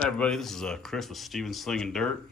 Hi everybody, this is uh, Chris with Stevens Slinging Dirt.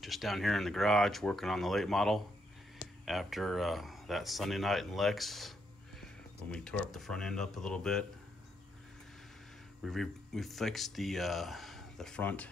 Just down here in the garage working on the late model after uh, that Sunday night in Lex when we tore up the front end up a little bit. We, re we fixed the, uh, the front,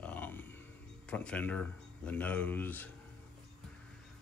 um, front fender, the nose.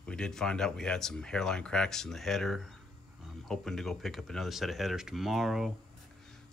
We did find out we had some hairline cracks in the header. I'm hoping to go pick up another set of headers tomorrow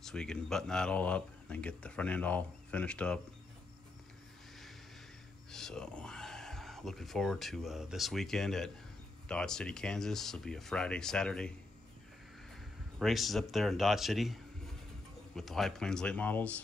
so we can button that all up and get the front end all finished up. So, looking forward to uh, this weekend at Dodge City, Kansas. It'll be a Friday, Saturday races up there in Dodge City with the High Plains late models.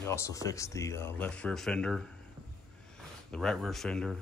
We also fixed the uh, left rear fender, the right rear fender,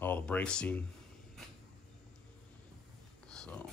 all the bracing. So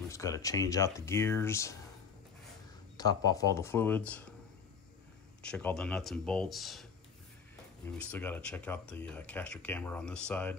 we just got to change out the gears, top off all the fluids, check all the nuts and bolts. And we still got to check out the uh, caster camber on this side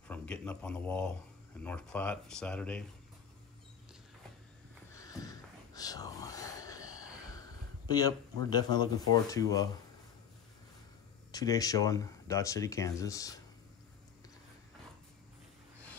from getting up on the wall in North Platte Saturday. So, but yep, we're definitely looking forward to uh, two days showing Dodge City, Kansas.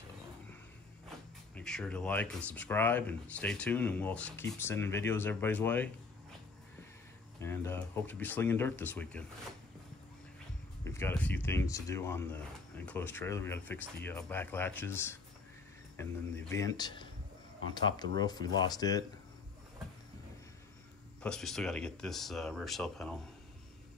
So, make sure to like and subscribe and stay tuned, and we'll keep sending videos everybody's way. And uh, hope to be slinging dirt this weekend. We've got a few things to do on the enclosed trailer. We got to fix the uh, back latches and then the vent on top of the roof. We lost it. Plus, we still got to get this uh, rear cell panel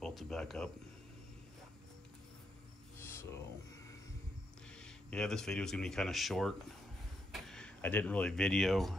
bolted back up. Yeah, this video is going to be kind of short. I didn't really video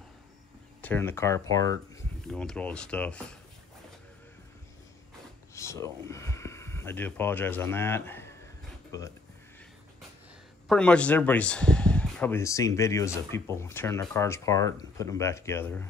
tearing the car apart, going through all the stuff. So, I do apologize on that, but pretty much as everybody's probably seen videos of people tearing their cars apart and putting them back together.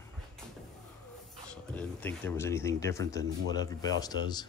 So I didn't think there was anything different than what everybody else does.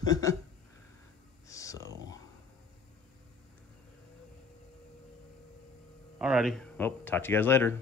so, alrighty, well, talk to you guys later.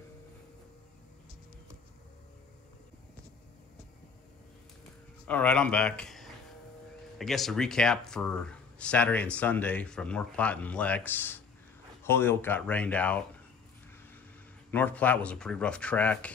All right, I'm back. I guess a recap for Saturday and Sunday from North Platte and Lex. Holyoke got rained out. North Platte was a pretty rough track.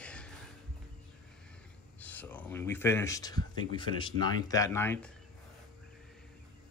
So, I mean, we finished, I think we finished ninth that night.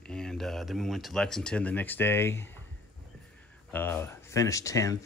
And uh, then we went to Lexington the next day. Uh, finished 10th.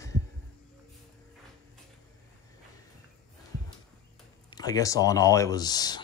I guess all in all, it was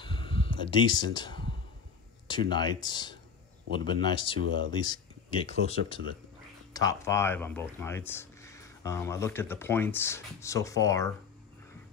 a decent two nights. Would have been nice to uh, at least get closer up to the top five on both nights. Um, I looked at the points so far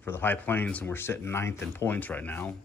for the High Plains, and we're sitting ninth in points right now.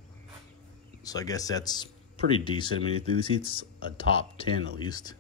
So I guess that's pretty decent. I mean, at least it's a top 10 at least.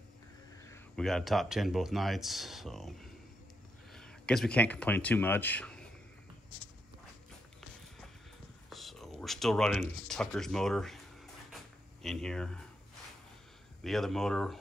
We got a top 10 both nights, so I guess we can't complain too much. So we're still running Tucker's motor in here. The other motor,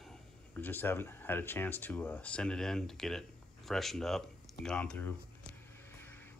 we just haven't had a chance to uh, send it in to get it freshened up and gone through.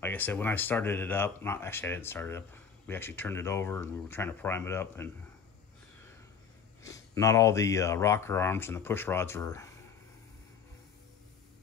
Like I said, when I started it up, not actually I didn't start it up, we actually turned it over and we were trying to prime it up and not all the uh, rocker arms and the push rods were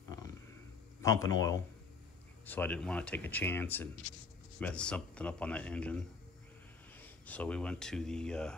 um, pumping oil. So I didn't want to take a chance and mess something up on that engine. So we went to the uh,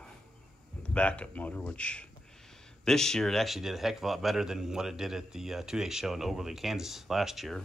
the backup motor, which this year it actually did a heck of a lot better than what it did at the uh, two-day show in Oberlin, Kansas last year.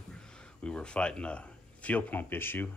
We were fighting a fuel pump issue.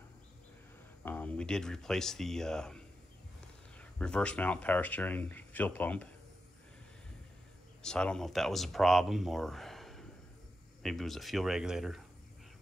Um, we did replace the uh, reverse mount power steering fuel pump. So I don't know if that was a problem or maybe it was a fuel regulator,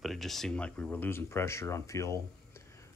but it just seemed like we were losing pressure on fuel.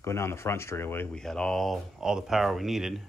Going down the front straightaway, we had all all the power we needed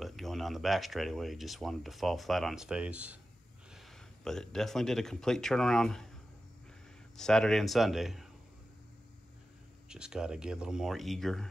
but going down the back straightaway, just wanted to fall flat on its face. But it definitely did a complete turnaround Saturday and Sunday. Just got to get a little more eager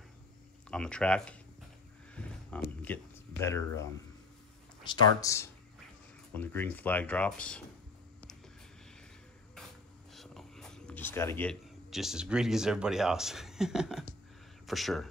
on the track, um, get better um, starts when the green flag drops. So we just got to get just as greedy as everybody else, for sure.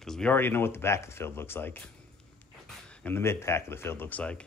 Because we already know what the back of the field looks like, and the mid pack of the field looks like.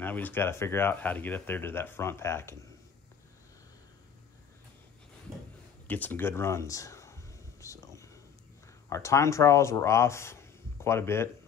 Now we just got to figure out how to get up there to that front pack and get some good runs. So our time trials were off quite a bit.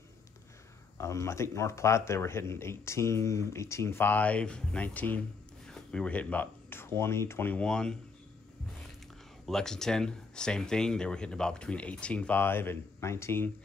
Um, I think North Platte, they were hitting 18, 18, 5, 19. We were hitting about 20, 21. Lexington, same thing. They were hitting about between 18, 5 and 19.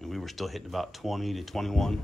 And we were still hitting about 20 to 21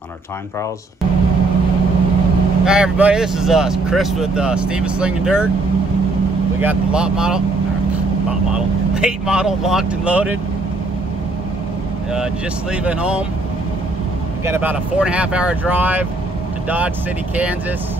on our time trials. Hi everybody, this is uh, Chris with uh, Stevens Slinging Dirt. We got the lot model, lot model, late model locked and loaded. Uh, just leaving home. We got about a four and a half hour drive to Dodge City, Kansas.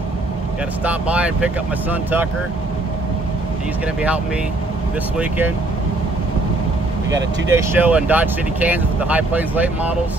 Got to stop by and pick up my son Tucker. He's going to be helping me this weekend. We got a two-day show in Dodge City, Kansas with the High Plains late models.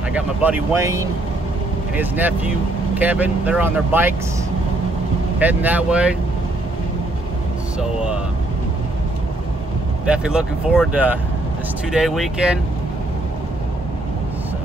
I got my buddy Wayne and his nephew Kevin. They're on their bikes heading that way. So uh, definitely looking forward to this two-day weekend. So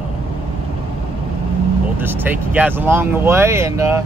we'll just take you guys along the way and uh,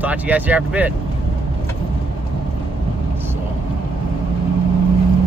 talk to you guys here after a bit. So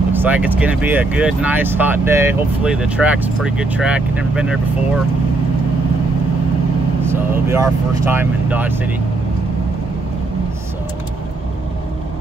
looks like it's gonna be a good, nice, hot day. Hopefully the track's a pretty good track. Never been there before. So it'll be our first time in Dodge City. So,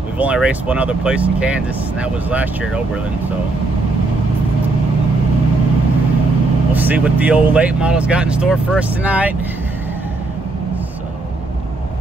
We've only raced one other place in Kansas, and that was last year at Oberlin. So we'll see what the old late models got in store for us tonight.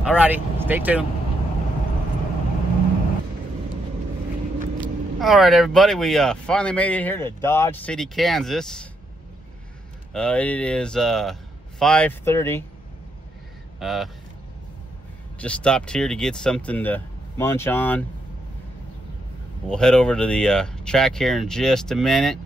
Alrighty, stay tuned. All right, everybody, we uh, finally made it here to Dodge City, Kansas. Uh, it is uh, 5:30. Uh, just stopped here to get something to munch on. We'll head over to the uh, track here in just a minute.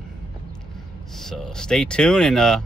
So stay tuned and uh,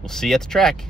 we'll see you at the track.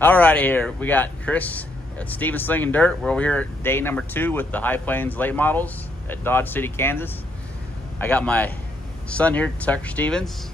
All right, here we got Chris at Stevens Slinging Dirt. We're over here at day number two with the High Plains late models at Dodge City, Kansas. I got my son here, Tucker Stevens,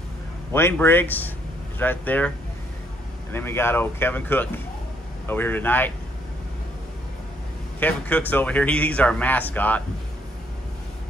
Wayne Briggs is right there, and then we got old Kevin Cook over here tonight. Kevin Cook's over here. He, he's our mascot.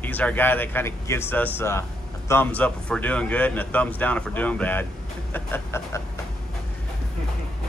He's our guy that kind of gives us uh, a thumbs up if we're doing good and a thumbs down if we're doing bad.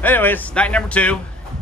Anyways, night number two.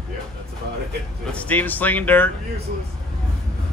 Yeah, that's about it. With Stevens Slinging Dirt. Useless.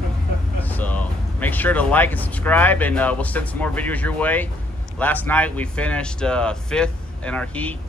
so make sure to like and subscribe, and uh, we'll send some more videos your way. Last night we finished uh, fifth in our heat,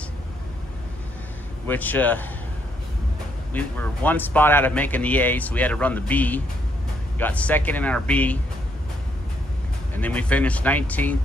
which uh, we were one spot out of making the A, so we had to run the B. Got second in our B, and then we finished 19th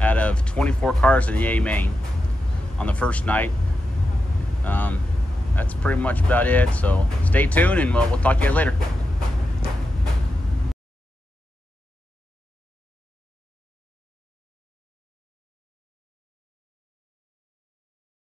out of 24 cars in the A main on the first night. Um, that's pretty much about it. So stay tuned, and we'll, we'll talk to you guys later.